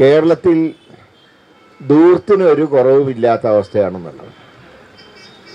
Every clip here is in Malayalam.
കേരളത്തിൽ ദൂരത്തിന് ഒരു കുറവുമില്ലാത്ത അവസ്ഥയാണെന്നുള്ളത്.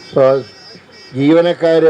ഇപ്പോൾ ജീവനക്കാർ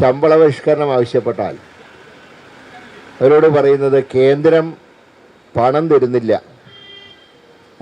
ശമ്പള പരിഷ്കരണം ആവശ്യപ്പെട്ടാൽ അവരോട് പറയുന്നത് കേന്ദ്രം പണം തരുന്നില്ല.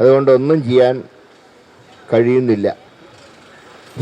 അതുകൊണ്ടൊന്നും ചെയ്യാൻ കഴിയുന്നില്ല.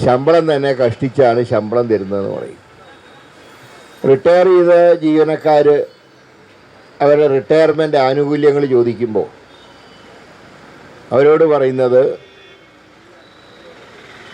ശമ്പളം തന്നെ കഷ്ടിച്ചാണ് ശമ്പളം തരുന്നതെന്ന് പറയും. റിട്ടയർ ചെയ്ത ജീവനക്കാർ അവരുടെ റിട്ടയർമെന്റ് ആനുകൂല്യങ്ങൾ ചോദിക്കുമ്പോൾ അവരോട് പറയുന്നത്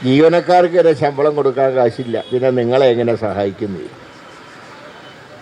ജീവനക്കാർക്ക് വരെ ശമ്പളം കൊടുക്കാൻ കാശില്ല പിന്നെ നിങ്ങളെ എങ്ങനെ സഹായിക്കുന്നു?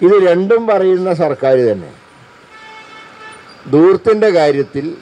ഇത് രണ്ടും പറയുന്ന സർക്കാർ തന്നെ. ദൂരത്തിന്റെ കാര്യത്തിൽ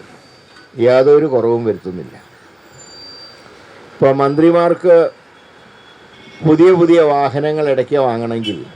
യാതൊരു കുറവും വരുത്തുന്നില്ല. ഇപ്പോൾ മന്ത്രിമാർക്ക് പുതിയ പുതിയ വാഹനങ്ങൾ ഇടയ്ക്ക് വാങ്ങണമെങ്കിൽ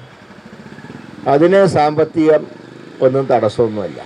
അതിന് സാമ്പത്തികം ഒന്നും തടസ്സമൊന്നുമല്ല.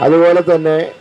അതുപോലെ തന്നെ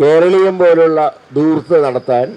കേരളീയം പോലുള്ള ദൂർത്ത് നടത്താൻ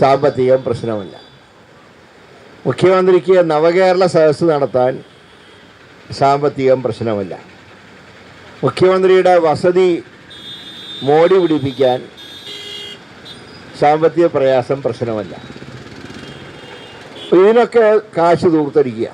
സാമ്പത്തികം പ്രശ്നമല്ല. മുഖ്യമന്ത്രിക്ക് നവകേരള സദസ്സ് നടത്താൻ സാമ്പത്തികം പ്രശ്നമല്ല. മുഖ്യമന്ത്രിയുടെ വസതി മോടി പിടിപ്പിക്കാൻ സാമ്പത്തിക പ്രയാസം പ്രശ്നമല്ല. ഇതിനൊക്കെ കാശ് തൂർത്തടിക്കുക.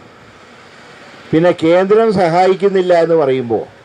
പിന്നെ കേന്ദ്രം സഹായിക്കുന്നില്ല എന്ന് പറയുമ്പോൾ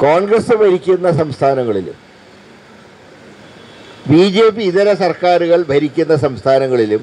കോൺഗ്രസ് ഭരിക്കുന്ന സംസ്ഥാനങ്ങളിൽ ബി ജെ പി ഇതര സർക്കാരുകൾ ഭരിക്കുന്ന സംസ്ഥാനങ്ങളിലും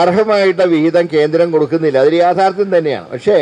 അർഹമായിട്ട് വിഹിതം കേന്ദ്രം കൊടുക്കുന്നില്ല. അതൊരു യാഥാർത്ഥ്യം തന്നെയാണ്. പക്ഷേ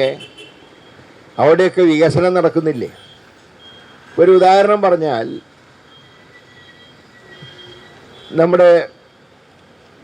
അവിടെയൊക്കെ വികസനം നടക്കുന്നില്ലേ? ഒരു ഉദാഹരണം പറഞ്ഞാൽ നമ്മുടെ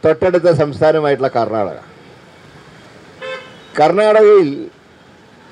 തൊട്ടടുത്ത സംസ്ഥാനമായിട്ടുള്ള കർണാടക. കർണാടകയിൽ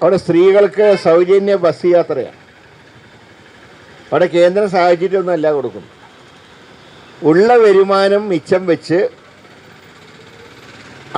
അവിടെ സ്ത്രീകൾക്ക് സൗജന്യ ബസ് യാത്രയാണ്. അവിടെ കേന്ദ്രം സഹായിച്ചിട്ടൊന്നുമല്ല കൊടുക്കും ഉള്ള വരുമാനം മിച്ചം വെച്ച്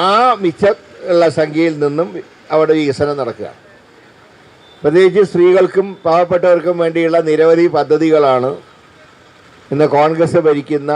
ആ മിച്ചം ഉള്ള സംഖ്യയിൽ നിന്നും അവിടെ വികസനം നടക്കുക. പ്രത്യേകിച്ച് സ്ത്രീകൾക്കും പാവപ്പെട്ടവർക്കും വേണ്ടിയുള്ള നിരവധി പദ്ധതികളാണ് ഇന്ന് കോൺഗ്രസ് ഭരിക്കുന്ന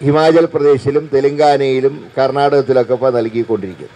ഹിമാചൽ പ്രദേശിലും തെലങ്കാനയിലും കർണാടകത്തിലൊക്കെ ഇപ്പോൾ നൽകിക്കൊണ്ടിരിക്കുന്നത്.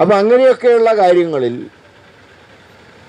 അപ്പം അങ്ങനെയൊക്കെയുള്ള കാര്യങ്ങളിൽ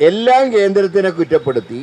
എല്ലാം കേന്ദ്രത്തിനെ കുറ്റപ്പെടുത്തി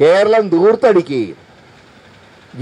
കേരളം ദൂർത്തടിക്കുകയും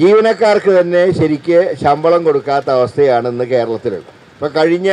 ജീവനക്കാർക്ക് തന്നെ ശരിക്ക് ശമ്പളം കൊടുക്കാത്ത അവസ്ഥയാണ് ഇന്ന് കേരളത്തിലുള്ളത്. ഇപ്പോൾ കഴിഞ്ഞ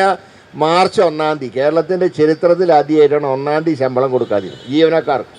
മാർച്ച് ഒന്നാം തീയതി കേരളത്തിന്റെ ചരിത്രത്തിൽ ആദ്യമായിട്ടാണ് ഒന്നാം തീയതി ശമ്പളം കൊടുക്കാതിരുന്നത്. ജീവനക്കാർക്ക്.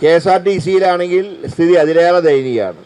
കെ എസ് ആർ ടി സിയിലാണെങ്കിൽ സ്ഥിതി അതിലേറെ ദയനീയമാണ്.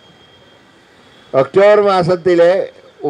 ഒക്ടോബർ മാസത്തിലെ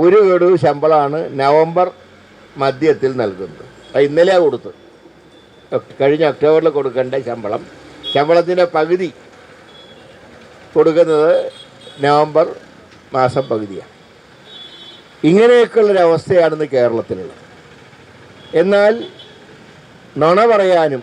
ഒരു ഗഡു ശമ്പളമാണ് നവംബർ മധ്യത്തിൽ നൽകുന്നത്. അത് ഇന്നലെ കൊടുത്തു കഴിഞ്ഞ ഒക്ടോബറിൽ കൊടുക്കേണ്ട ശമ്പളം ശമ്പളത്തിന്റെ പകുതി കൊടുക്കുന്നത് നവംബർ മാസം പകുതിയാണ്. ഇങ്ങനെയൊക്കെയുള്ളൊരവസ്ഥയാണിന്ന് കേരളത്തിലുള്ളത്. എന്നാൽ നുണ പറയാനും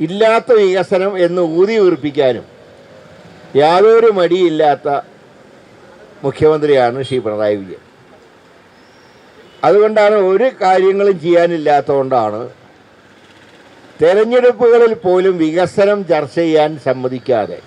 ഇല്ലാത്ത വികസനം എന്ന് ഊതി ഉറപ്പിക്കാനും യാതൊരു മടിയില്ലാത്ത മുഖ്യമന്ത്രിയാണ് ശ്രീ പിണറായി വിജയൻ. അതുകൊണ്ടാണ് ഒരു കാര്യങ്ങളും ചെയ്യാനില്ലാത്തതുകൊണ്ടാണ് തെരഞ്ഞെടുപ്പുകളിൽ പോലും വികസനം ചർച്ച ചെയ്യാൻ സമ്മതിക്കാതെ.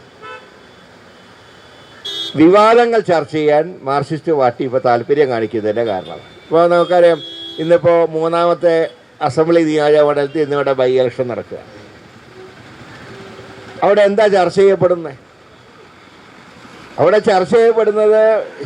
വിവാദങ്ങൾ ചർച്ച ചെയ്യാൻ മാർക്സിസ്റ്റ് പാർട്ടി ഇപ്പോൾ താല്പര്യം കാണിക്കുന്നതിന്റെ കാരണം ഇപ്പോൾ നമുക്കറിയാം ഇന്നിപ്പോൾ മൂന്നാമത്തെ അസംബ്ലി നിയോജകമണ്ഡലത്തിൽ ഇന്നിവിടെ ബൈ ഇലക്ഷൻ നടക്കുക. അവിടെ എന്താ ചർച്ച ചെയ്യപ്പെടുന്നത് അവിടെ ചർച്ച ചെയ്യപ്പെടുന്നത്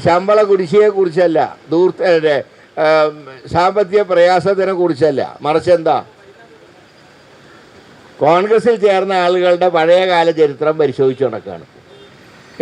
ശമ്പള കുടിശ്ശിയെ കുറിച്ചല്ല ദൂർത്ത് സാമ്പത്തിക പ്രയാസത്തിനെ കുറിച്ചല്ല. മറിച്ച് എന്താ? കോൺഗ്രസിൽ ചേർന്ന ആളുകളുടെ പഴയകാല ചരിത്രം പരിശോധിച്ചു നടക്കുകയാണ്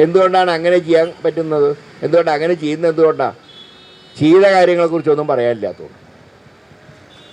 എന്തുകൊണ്ടാണ് അങ്ങനെ ചെയ്യാൻ പറ്റുന്നത്? എന്തുകൊണ്ട് അങ്ങനെ ചെയ്യുന്നത് എന്തുകൊണ്ടാണ് ചെയ്ത കാര്യങ്ങളെക്കുറിച്ചൊന്നും പറയാനില്ലാത്തതുകൊണ്ട്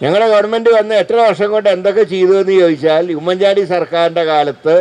ഞങ്ങളുടെ ഗവൺമെന്റ് വന്ന് എത്ര വർഷം കൊണ്ട് എന്തൊക്കെ ചെയ്തു എന്ന് ചോദിച്ചാൽ ഉമ്മൻചാണ്ടി സർക്കാരിന്റെ കാലത്ത്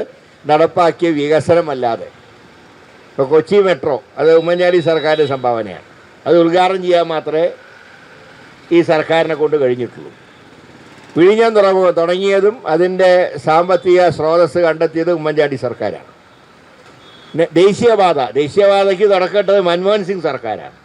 നടപ്പാക്കിയ വികസനമല്ലാതെ. ഇപ്പോൾ കൊച്ചി മെട്രോ അത് ഉമ്മൻചാണ്ടി സർക്കാരിന്റെ സംഭാവനയാണ്. അത് ഉദ്ഘാടനം ചെയ്യാൻ മാത്രമേ ഈ സർക്കാരിനെ കൊണ്ട് കഴിഞ്ഞിട്ടുള്ളൂ. വിഴിഞ്ഞം തുറമുഖം തുടങ്ങിയതും അതിന്റെ സാമ്പത്തിക സ്രോതസ് കണ്ടെത്തിയതും ഉമ്മൻചാണ്ടി സർക്കാരാണ്. ദേശീയപാത ദേശീയപാതയ്ക്ക് തുടക്കട്ടത് മൻമോഹൻ സിംഗ് സർക്കാരാണ്.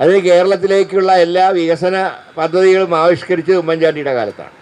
അതിന് കേരളത്തിലേക്കുള്ള എല്ലാ വികസന പദ്ധതികളും ആവിഷ്കരിച്ചത് ഉമ്മൻചാണ്ടിയുടെ കാലത്താണ്.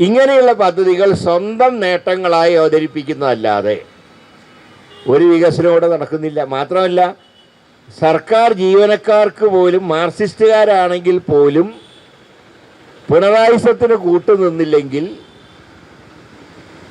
ഇങ്ങനെയുള്ള പദ്ധതികൾ സ്വന്തം നേട്ടങ്ങളായി അവതരിപ്പിക്കുന്നതല്ലാതെ ഒരു വികസനം ഇവിടെ നടക്കുന്നില്ല. മാത്രമല്ല സർക്കാർ ജീവനക്കാർക്ക് പോലും മാർക്സിസ്റ്റുകാരാണെങ്കിൽ പോലും പിണറായിസത്തിന് കൂട്ടുനിന്നില്ലെങ്കിൽ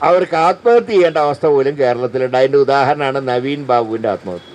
അവർക്ക് ആത്മഹത്യ ചെയ്യേണ്ട അവസ്ഥ പോലും കേരളത്തിലുണ്ട്. അതിന്റെ ഉദാഹരണമാണ് നവീൻ ബാബുവിന്റെ ആത്മഹത്യ.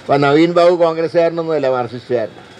അപ്പം നവീൻ ബാബു കോൺഗ്രസ്സുകാരനൊന്നുമല്ല മാർക്സിസ്റ്റുകാരനാണ്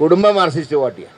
കുടുംബ മാർസിസ്റ്റ് പാർട്ടിയാണ്.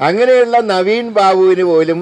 അങ്ങനെയുള്ള നവീൻ ബാബുവിന് പോലും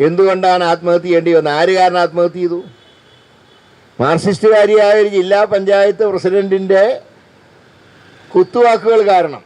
എന്തുകൊണ്ടാണ് ആത്മഹത്യ ചെയ്യേണ്ടി വന്നത്? ആര് കാരണം ആത്മഹത്യ ചെയ്തു? മാർക്സിസ്റ്റുകാരിയായ ഒരു ജില്ലാ പഞ്ചായത്ത് പ്രസിഡന്റിന്റെ കുത്തുവാക്കുകൾ കാരണം.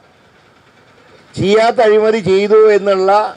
ചെയ്യാത്ത അഴിമതി ചെയ്തു എന്നുള്ള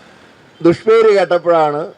ദുഷ്പേര് കേട്ടപ്പോഴാണ്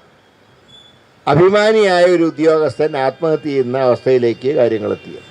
അഭിമാനിയായ ഒരു ഉദ്യോഗസ്ഥൻ ആത്മഹത്യ ചെയ്യുന്ന അവസ്ഥയിലേക്ക് കാര്യങ്ങളെത്തിയത്.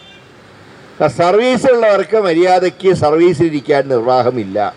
സർവീസുള്ളവർക്ക് മര്യാദയ്ക്ക് സർവീസിലിരിക്കാൻ നിർവാഹമില്ല.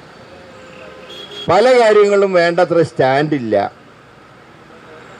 പല കാര്യങ്ങളും വേണ്ടത്ര സ്റ്റാൻഡില്ല.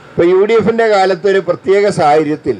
ഇപ്പോൾ യു ഡി എഫിന്റെ കാലത്ത് ഒരു പ്രത്യേക സാഹചര്യത്തിൽ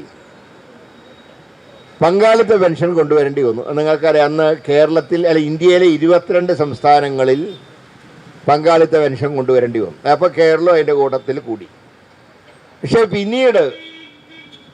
പങ്കാളിത്ത പെൻഷൻ കൊണ്ടുവരേണ്ടി വന്നു. നിങ്ങൾക്കറിയാം അന്ന് കേരളത്തിൽ അല്ല ഇന്ത്യയിലെ ഇരുപത്തിരണ്ട് സംസ്ഥാനങ്ങളിൽ പങ്കാളിത്ത പെൻഷൻ കൊണ്ടുവരേണ്ടി വന്നു. അപ്പോൾ കേരളം അതിന്റെ കൂട്ടത്തിൽ കൂടി. പക്ഷേ പിന്നീട്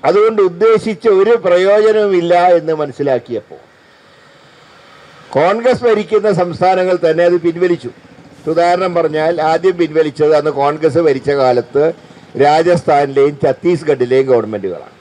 അതുകൊണ്ട് ഉദ്ദേശിച്ച ഒരു പ്രയോജനവുമില്ല എന്ന് മനസ്സിലാക്കിയപ്പോൾ കോൺഗ്രസ് ഭരിക്കുന്ന സംസ്ഥാനങ്ങൾ തന്നെ അത് പിൻവലിച്ചു. ഉദാഹരണം പറഞ്ഞാൽ ആദ്യം പിൻവലിച്ചത് അന്ന് കോൺഗ്രസ് ഭരിച്ച കാലത്ത് രാജസ്ഥാനിലെയും ഛത്തീസ്ഗഡിലെയും ഗവൺമെന്റുകളാണ്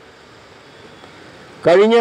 കഴിഞ്ഞ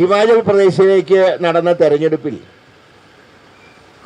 ഹിമാചൽ പ്രദേശിലേക്ക് നടന്ന തെരഞ്ഞെടുപ്പിൽ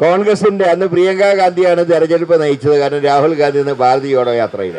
കോൺഗ്രസിന്റെ അന്ന് പ്രിയങ്ക ഗാന്ധിയാണ് തെരഞ്ഞെടുപ്പ് നയിച്ചത്. കാരണം രാഹുൽ ഗാന്ധി ഇന്ന് ഭാരതീയ യാത്രയിൽ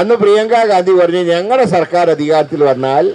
അന്ന് പ്രിയങ്ക ഗാന്ധി പറഞ്ഞു ഞങ്ങളുടെ സർക്കാർ അധികാരത്തിൽ വന്നാൽ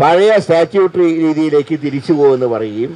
പഴയ സ്റ്റാറ്റ്യൂട്ടറി രീതിയിലേക്ക് തിരിച്ചു പോകുമെന്ന് പറയും.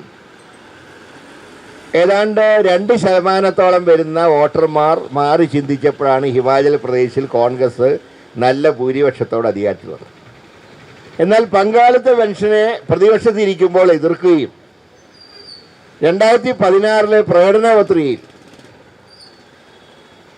ഏതാണ്ട് രണ്ട് ശതമാനത്തോളം വരുന്ന വോട്ടർമാർ മാറി ചിന്തിച്ചപ്പോഴാണ് ഹിമാചൽ പ്രദേശിൽ കോൺഗ്രസ് നല്ല ഭൂരിപക്ഷത്തോടെ അധികാരത്തിൽ വന്നത്. എന്നാൽ പങ്കാളിത്ത പെൻഷനെ പ്രതിപക്ഷത്തിരിക്കുമ്പോൾ എതിർക്കുകയും രണ്ടായിരത്തി പതിനാറിലെ പ്രകടന പത്രികയിൽ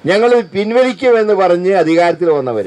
ഞങ്ങൾ പിൻവലിക്കുമെന്ന് പറഞ്ഞ് അധികാരത്തിൽ വന്നവർ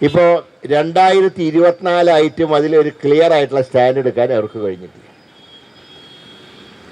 ഇപ്പോൾ രണ്ടായിരത്തി ഇരുപത്തിനാലായിട്ടും അതിലൊരു ക്ലിയർ ആയിട്ടുള്ള സ്റ്റാൻഡ് എടുക്കാൻ അവർക്ക് കഴിഞ്ഞിട്ടില്ല.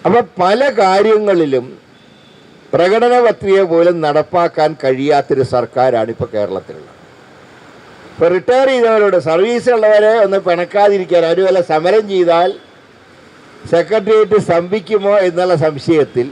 അപ്പോൾ പല കാര്യങ്ങളിലും പ്രകടന പത്രിക പോലും നടപ്പാക്കാൻ കഴിയാത്തൊരു സർക്കാരാണ് ഇപ്പോൾ കേരളത്തിലുള്ളത്. ഇപ്പോൾ റിട്ടയർ ചെയ്തവരോട് സർവീസുള്ളവരെ ഒന്ന് പിണക്കാതിരിക്കാൻ അവർ വല്ല സമരം ചെയ്താൽ സെക്രട്ടേറിയറ്റ് സ്തംഭിക്കുമോ എന്നുള്ള സംശയത്തിൽ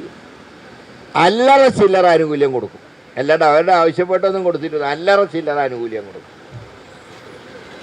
അല്ലറ ചില്ലറ ആനുകൂല്യം കൊടുക്കും. അല്ലാണ്ട് അവരുടെ ആവശ്യപ്പെട്ടൊന്നും കൊടുത്തിട്ടില്ല. അല്ലറ ചില്ലറ ആനുകൂല്യം കൊടുക്കും.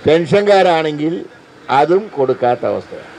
പെൻഷൻകാരാണെങ്കിൽ അതും കൊടുക്കാത്ത അവസ്ഥയാണ്.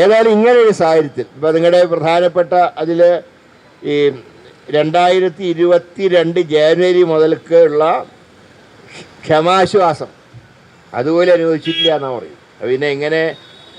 ഏതായാലും ഇങ്ങനെ ഒരു സാഹചര്യത്തിൽ ഇപ്പോൾ നിങ്ങളുടെ പ്രധാനപ്പെട്ട അതിൽ ഈ രണ്ടായിരത്തി ഇരുപത്തി രണ്ട് ജനുവരി മുതൽക്കുള്ള ക്ഷമാശ്വാസം അതുപോലെ അനുഭവിച്ചിട്ടില്ല എന്നാണ് പറയും പിന്നെ എങ്ങനെ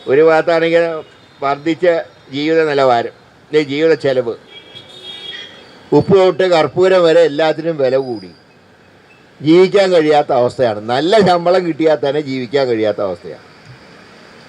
ഒരു ഭാഗത്താണെങ്കിൽ വർദ്ധിച്ച ജീവിത നിലവാരം ജീവിത ചെലവ്. ഉപ്പ് തൊട്ട് കർപ്പൂരം വരെ എല്ലാത്തിനും വില കൂടി. ജീവിക്കാൻ കഴിയാത്ത അവസ്ഥയാണ്. നല്ല ശമ്പളം കിട്ടിയാൽ തന്നെ ജീവിക്കാൻ കഴിയാത്ത അവസ്ഥയാണ്.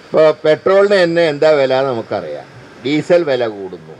ഇപ്പോൾ പെട്രോളിന് തന്നെ എന്താ വില നമുക്കറിയാം. ഡീസൽ വില കൂടുന്നു.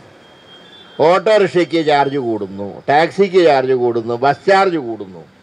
ഓട്ടോറിക്ഷയ്ക്ക് ചാർജ് കൂടുന്നു. ടാക്സിക്ക് ചാർജ് കൂടുന്നു. ബസ് ചാർജ് കൂടുന്നു.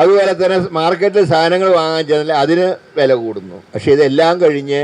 അതുപോലെ തന്നെ മാർക്കറ്റിൽ സാധനങ്ങൾ വാങ്ങാൻ ചെന്നാൽ അതിന് വില കൂടുന്നു. പക്ഷേ ഇതെല്ലാം കഴിഞ്ഞ്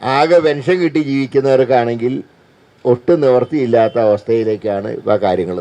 ആകെ പെൻഷൻ കിട്ടി ജീവിക്കുന്നവർക്കാണെങ്കിൽ ഒട്ടും നിവർത്തിയില്ലാത്ത അവസ്ഥയിലേക്കാണ് ഇപ്പോൾ കാര്യങ്ങൾ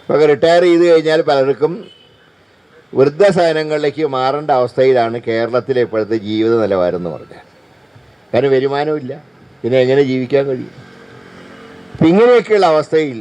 ഇപ്പോൾ റിട്ടയർ ചെയ്ത് കഴിഞ്ഞാൽ പലർക്കും വൃദ്ധസദനങ്ങളിലേക്ക് മാറേണ്ട അവസ്ഥയിലാണ് കേരളത്തിലെ ഇപ്പോഴത്തെ ജീവിത നിലവാരം എന്ന് പറഞ്ഞാൽ. കാരണം വരുമാനമില്ല പിന്നെ എങ്ങനെ ജീവിക്കാൻ കഴിയും? ഇങ്ങനെയൊക്കെയുള്ള അവസ്ഥയിൽ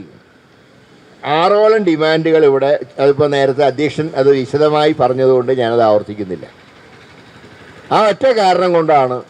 ആറോളം ഡിമാൻഡുകൾ ഇവിടെ അതിപ്പോൾ നേരത്തെ അധ്യക്ഷൻ അത് വിശദമായി പറഞ്ഞതുകൊണ്ട് ഞാനത് ആവർത്തിക്കുന്നില്ല. ആ ഒറ്റ കാരണം കൊണ്ടാണ്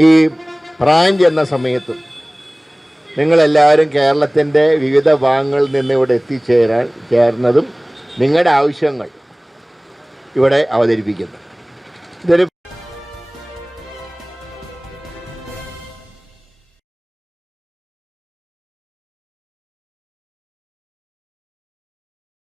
ഈ പ്രായം ചെന്ന സമയത്തും നിങ്ങളെല്ലാവരും കേരളത്തിന്റെ വിവിധ ഭാഗങ്ങളിൽ നിന്ന് ഇവിടെ എത്തിച്ചേരാൻ ചേർന്നതും നിങ്ങളുടെ ആവശ്യങ്ങൾ ഇവിടെ അവതരിപ്പിക്കുന്നു ഇതൊരു